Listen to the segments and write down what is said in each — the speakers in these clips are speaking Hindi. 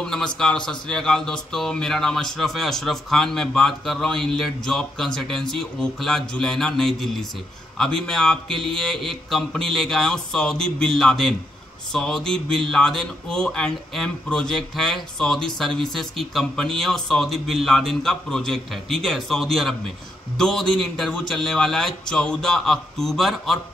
वालेकुम नमस्कार, सत दोस्तों। मेरा नाम अशरफ है। अशरफ खान, मैं बात कर रहा हूँ inlet job consultancy Okhla, Julena, नई दिल्ली से। अभी मैं आपके लिए एक कंपनी लेके आया हूँ, Saudi Bin Laden. Saudi Bin Laden O and M project है। सऊदी सर्विसेज़ की कंपनी है और सऊदी बिल लादेन का प्रोजेक्ट है, ठीक है? सऊदी अरब में। दो दिन इंटरव्यू चलने वाला है, चौदह अक्टूबर और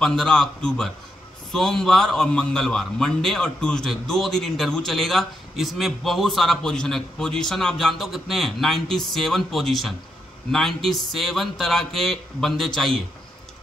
पंद्रह अक्टूबर। सोमवार और मंगलवार मंडे और ट्यूसडे दो दिन इंटरव्यू चलेगा। इसमें बहुत सारा पोजीशन है। पोजीशन आप जानते हो कितने हैं? 97 पोजीशन 97 तरह के बंदे चाहिए।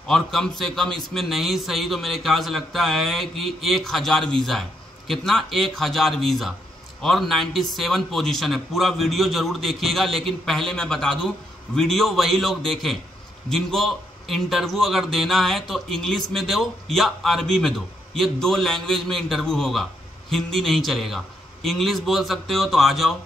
और कम से कम इसमें नहीं सही तो मेरे ख्याल से लगता है कि एक हज़ार वीज़ा है। कितना? एक हज़ार वीज़ा और 97 पोजीशन है। पूरा वीडियो ज़रूर देखिएगा, लेकिन पहले मैं बता दूँ वीडियो वही लोग देखें जिनको इंटरव्यू अगर देना है तो इंग्लिश में दो या अरबी में दो। ये दो लैंग्वेज में इंटरव्यू होगा। हिंदी नहीं चलेगा। इंग्लिश बोल सकते हो तो आ जाओ।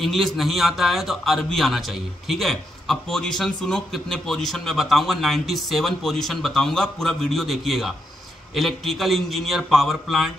इंग्लिश नहीं आता है तो अरबी आना चाहिए। ठीक है? अब पोजीशन सुनो, कितने पोजीशन में बताऊँगा। 97 पोजीशन बताऊँगा। पूरा वीडियो देखिएगा। Electrical engineer power plant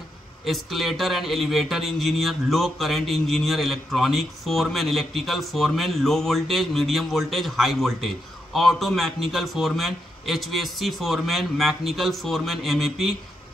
escalator and elevator engineer low current engineer electronic foreman electrical foreman low voltage medium voltage high voltage auto mechanical foreman HVSC foreman mechanical foreman M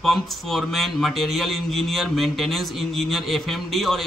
pump foreman material engineer maintenance engineer FMD और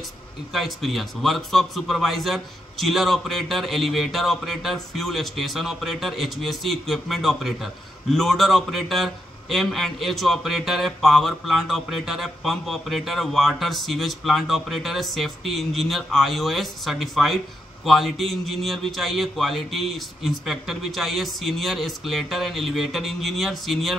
का experience workshop supervisor chiller operator elevator operator fuel station operator HVSC equipment operator loader operator M and H operator है पावर प्लांट ऑपरेटर है पंप ऑपरेटर है वाटर सीवेज प्लांट ऑपरेटर है safety engineer IOS certified quality engineer भी चाहिए, क्वालिटी इंस्पेक्टर भी चाहिए, senior escalator and elevator engineer, senior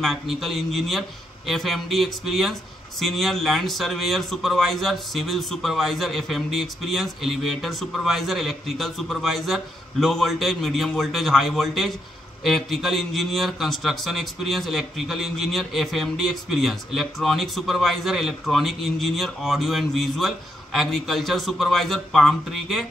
mechanical engineer, FMD experience, senior land surveyor supervisor, civil supervisor, FMD experience, elevator supervisor, electrical supervisor, low voltage, medium voltage, high voltage, electrical engineer, construction experience, electrical engineer, FMD experience, electronic supervisor, electronic engineer, audio and visual, agriculture supervisor, palm tree के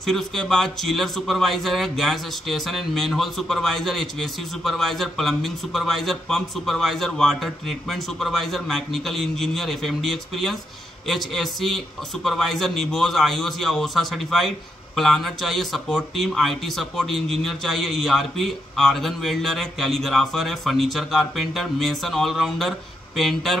फिर उसके बाद चीलर सुपरवाइजर है gas station and manhole supervisor HVC supervisor plumbing supervisor pump supervisor water treatment supervisor mechanical engineer FMD experience HSC supervisor NEBOSH IOS या ओसा सर्टिफाइड प्लानर चाहिए support team IT support engineer चाहिए ईआरपी आर्गन वेल्डर है कैलीग्राफर है furniture carpenter mason all rounder painter,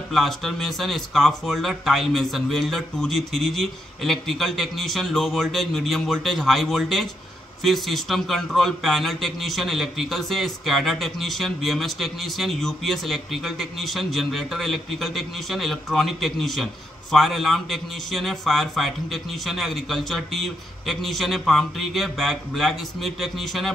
plaster mason scaffolder tile mason, welder two G three G electrical technician, low voltage, medium voltage, high voltage, फिर system control, panel technician, electrical से SCADA technician, BMS technician, UPS electrical technician, generator electrical technician, electronic technician. Fire alarm technician है, फायर फाइटिंग टेक्नीशियन है, एग्रीकल्चर टीम टेक्नीशियन है, पाम ट्री के, बैक, ब्लैक स्मिथ टेक्नीशियन है,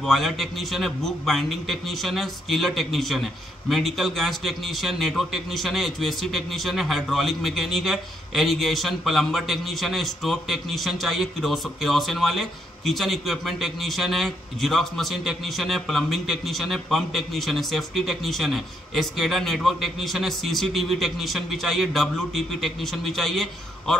बॉयलर टेक्नीशियन है, बुक बाइंडिंग टेक्नीशियन है स्टीलर टेक्नीशियन है। Medical gas technician, network technician है एच टेक्नीशियन है, हाइड्रोलिक मैकेनिक है एरीगेशन प्लम्बर टेक्नीशियन है, स्टोव टेक्नीशियन चाहिए क्रोसन वाले। किचन इक्विपमेंट टेक्नीशियन है जीरोक्स मशीन टेक्नीशियन है, प्लम्बिंग टेक्नीशियन है, पंप टेक्नीशियन है सेफ्टी टेक्नीशियन है। एस्केडा नेटवर्क टेक्नीशियन है सीसीटीवी टेक्नीशियन भी चाहिए डब्ल्यू टेक्नीशियन भी चाहिए और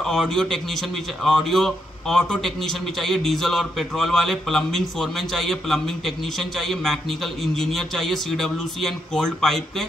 ऑडियो टेक्नीशियन भी ऑडियो ऑटो टेक्नीशियन भी चाहिए, डीजल और पेट्रोल वाले, प्लम्बिंग फोरमैन चाहिए, प्लम्बिंग टेक्नीशियन चाहिए, मैकेनिकल इंजीनियर चाहिए सीडब्ल्यूसी एंड कोल्ड पाइप के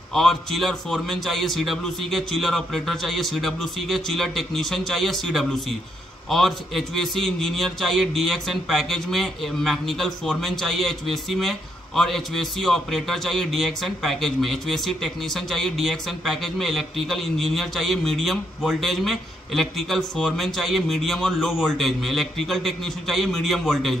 और चिलर फोरमैन चाहिए सीडब्ल्यूसी के चिलर ऑपरेटर चाहिए सीडब्ल्यूसी के चिलर टेक्नीशियन चाहिए सीडब्ल्यूसी और एच इंजीनियर चाहिए डीएक्स एंड पैकेज में मैकेनिकल फोरमैन चाहिए एच में, और एच ऑपरेटर चाहिए डीएक्स एंड पैकेज में। एच टेक्नीशियन चाहिए डीएक्स एंड पैकेज में। इलेक्ट्रिकल इंजीनियर चाहिए मीडियम वोल्टेज में। इलेक्ट्रिकल फोरमैन चाहिए मीडियम और लो वोल्टेज में। इलेक्ट्रिकल टेक्नीशियन चाहिए मीडियम वोल्टेज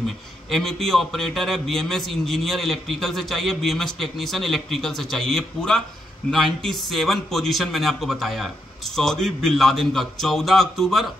में। एम ऑपरेटर है बीएमएस इंजीनियर इलेक्ट्रिकल से चाहिए बी टेक्नीशियन इलेक्ट्रिकल से चाहिए। ये पूरा 97 पोजीशन मैंने आपको बताया है। सऊदी बिल लादेन का। 14 अक्टूबर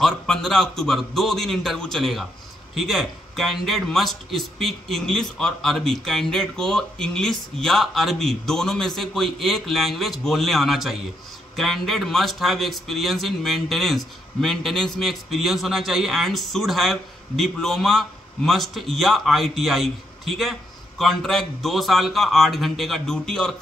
और 15 अक्टूबर, दो दिन इंटरव्यू चलेगा। ठीक है? कैंडिडेट मस्ट स्पीक इंग्लिश और अरबी कैंडिडेट को इंग्लिश या अरबी दोनों में से कोई एक लैंग्वेज बोलने आना चाहिए। Candidate must have experience in maintenance maintenance में एक्सपीरियंस होना चाहिए and should have diploma must या आईटीआई ठीक है? कॉन्ट्रैक्ट दो साल का, आठ घंटे का ड्यूटी और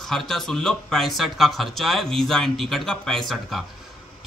खर्चा सुन लो, पैंसठ का खर्चा है वीज़ा एंड टिकट का पैंसठ का।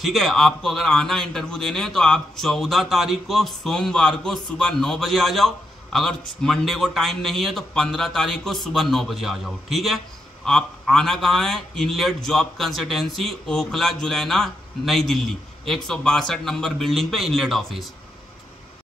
ठीक है, आपको अगर आना इंटरव्यू देने तो आप चौदह तारीख को, सोमवार को सुबह नौ बजे आ जाओ। अगर मंडे को टाइम नहीं है तो पंद्रह तारीख को सुबह नौ बजे आ जाओ, ठीक है? आप आना कहाँ है? Inlet job consultancy Okhla, Julena, नई दिल्ली। एक सौ बासठ नंबर बिल्डिंग पे इनलेट ऑफ़िस